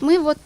Ми от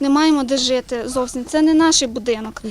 не маємо де жити зовсім. Це не наш будинок.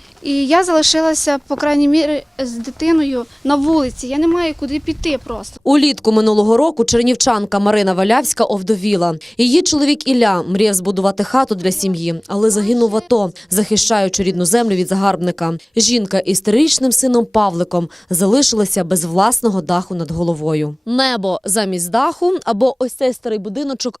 І я залишилася, по крайній мірі, з дитиною на вулиці. Я не маю куди піти просто. Улітку минулого року чернівчанка Марина Валявська овдовіла. Її чоловік Ілля мріяв збудувати хату для сім'ї, але загинув АТО, захищаючи рідну землю від загарбника. Жінка із сином Павликом залишилася без власного даху над головою. Небо замість даху або ось цей старий будиночок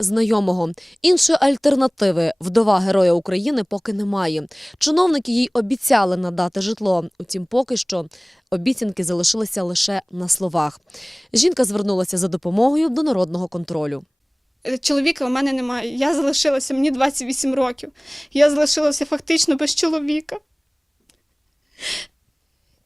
знайомого. Іншої альтернативи вдова героя України поки немає. Чиновники їй обіцяли надати житло. Утім, поки що обіцянки залишилися лише на словах. Жінка звернулася за допомогою до народного контролю. Чоловіка у мене немає. Я залишилася, мені 28 років. Я залишилася фактично без чоловіка.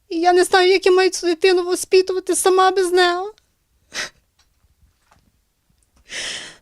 І я не знаю, як я маю цю дитину воспитувати сама без нього.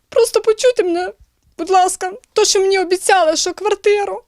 Просто почуйте мене, будь ласка, то, що мені обіцяли, що квартиру.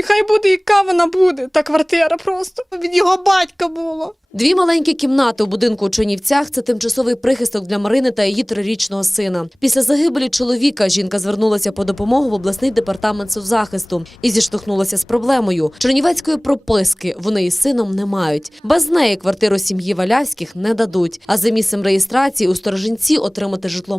Нехай буде, яка вона буде, та квартира просто від його батька було. Дві маленькі кімнати у будинку у Чернівцях – це тимчасовий прихисток для Марини та її трирічного сина. Після загибелі чоловіка жінка звернулася по допомогу в обласний департамент соцзахисту і зіштовхнулася з проблемою. Чернівецької прописки вони із сином не мають. Без неї квартиру сім'ї Валявських не дадуть. А за місцем реєстрації у Сторожинці отримати житло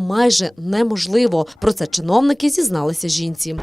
майже неможливо. Про це чиновники зізналися жінці.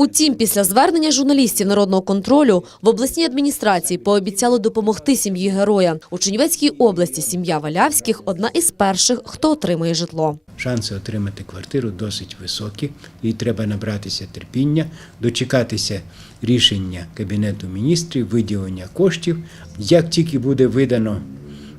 Утім, після звернення журналістів народного контролю в обласній адміністрації пообіцяли допомогти сім'ї героя. У Чернівецькій області сім'я Валявських одна із перших, хто отримує житло. Шанси отримати квартиру досить високі, і треба набратися терпіння, дочекатися рішення Кабінету міністрів, виділення коштів. Як тільки буде видано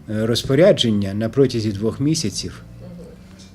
е, розпорядження на протязі двох місяців,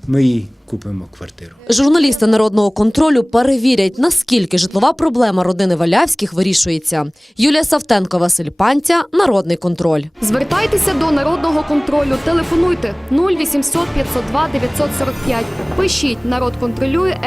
ми їй купимо квартиру. Журналісти народного контролю перевірять, наскільки житлова проблема родини Валявських вирішується. Юлія Савтенко, Василь Пантя, Народний контроль. Звертайтеся до народного контролю. Телефонуйте 0800 502 945. Пишіть народ контролює.